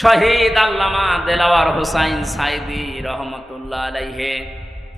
শহীদ আল্লামা দেলাওয়ার হোসাইন সাইদি রহমতুল্লাহ আলাইহে।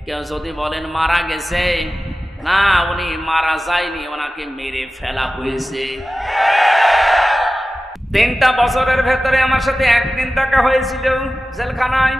কেউ যদি বলেন, মারা গেছে? না, উনি মারা যায়নি, ওনাকে মেরে ফেলা হয়েছে। তিনটা বছরের ভেতরে আমার সাথে একদিন টাকা হয়েছিল জেলখানায়।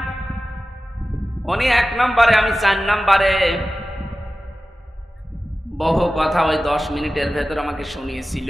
উনি এক নম্বরে, আমি চার নম্বরে। বহু কথা ওই দশ মিনিটের ভেতর আমাকে শুনিয়েছিল।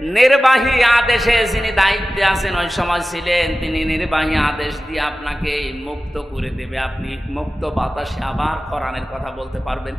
নির্বাহী আদেশে যিনি দায়িত্বে আছেন, ওই সময় ছিলেন, তিনি নির্বাহী আদেশ দিয়ে আপনাকে মুক্ত করে দেবে। আপনি মুক্ত বাতাসে আবার কোরআনের কথা বলতে পারবেন।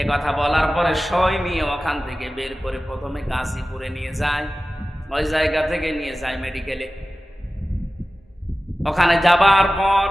এ কথা বলার পরে সই নিয়ে ওখান থেকে বের করে প্রথমে গাজীপুরে নিয়ে যায়, ওই জায়গা থেকে নিয়ে যায় মেডিকেলে ওখানে যাবার পর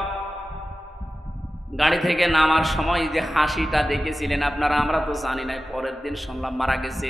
গাড়ি থেকে নামার সময় যে হাসিটা দেখেছিলেন আপনারা, আমরা তো জানি না পরের দিন শুনলাম মারা গেছে।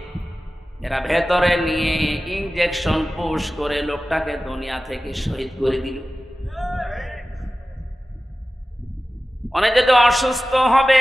এরা ভেতরে নিয়ে ইঞ্জেকশন পুশ করে লোকটাকে দুনিয়া থেকে শহীদ করে দিল। অনেক যদি অসুস্থ হবে,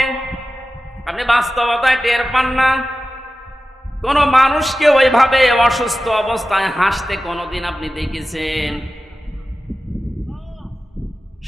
আপনি বাস্তবতায় টের পান না। কোন মানুষকে ওইভাবে অসুস্থ অবস্থায় হাসতে কোনোদিন আপনি দেখেছেন?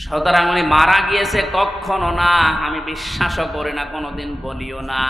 সুতরাং উনি মারা গিয়েছে কখনো না, আমি বিশ্বাসও করি না, কোনোদিন বলিও না।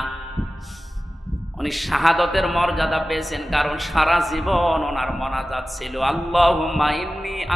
উনি শাহাদতের মর্যাদা পেয়েছেন, কারণ সারা জীবন ওনার মনাজাত ছিল। আল্লাহ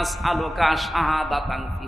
আসআলুকা শাহাদাতান ফি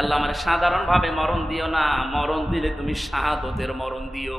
আল্লাহ আমার সাধারণভাবে মরণ দিও না, মরণ দিলে তুমি শাহাদতের মরণ দিও।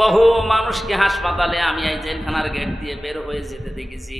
বহু মানুষকে হাসপাতালে আমি এই জেলখানার গেট দিয়ে বের হয়ে যেতে দেখেছি।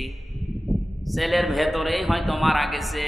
সেলের ভেতরেই হয়তো মারা গেছে।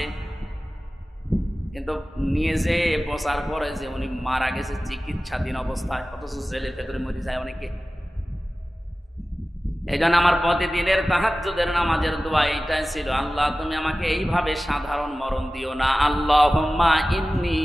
কিন্তু নিয়ে যে বসার পরে যে উনি মারা গেছে চিকিৎসাধীন অবস্থায়, অথচ জেলের ভেতরে মরে যায় অনেকে। এই জন্য আমার প্রতিদিনের তাহাজ্জুদের নামাজের দোয়া এইটাই ছিল, আল্লাহ, তুমি আমাকে এইভাবে সাধারণ মরণ দিও না। আল্লাহ ইন্নি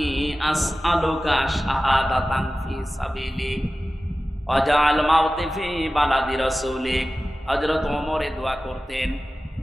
আসআলুকা শাহাদাতান ফি সাবিলিক, অজাল মাউতি ফি বালাদি রাসূলিক। হযরত ওমর দোয়া করতেন।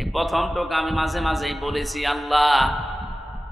এই প্রথম টোক আমি মাঝে মাঝেই বলেছি, আল্লাহ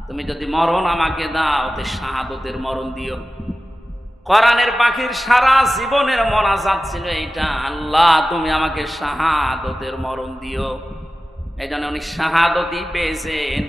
তুমি যদি মরণ আমাকে দাও, তে শাহাদতের মরণ দিও। কোরআনের পাখির সারা জীবনের মনাজাত ছিল এইটা। আল্লাহ, তুমি আমাকে শাহাদতের মরণ দিও। এই জন্য উনি শাহাদতই পেয়েছেন।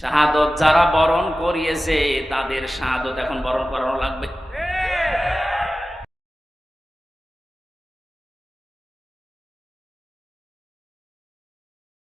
শাহাদত যারা বরণ করিয়েছে, তাদের শাহাদত এখন বরণ করানো লাগবে।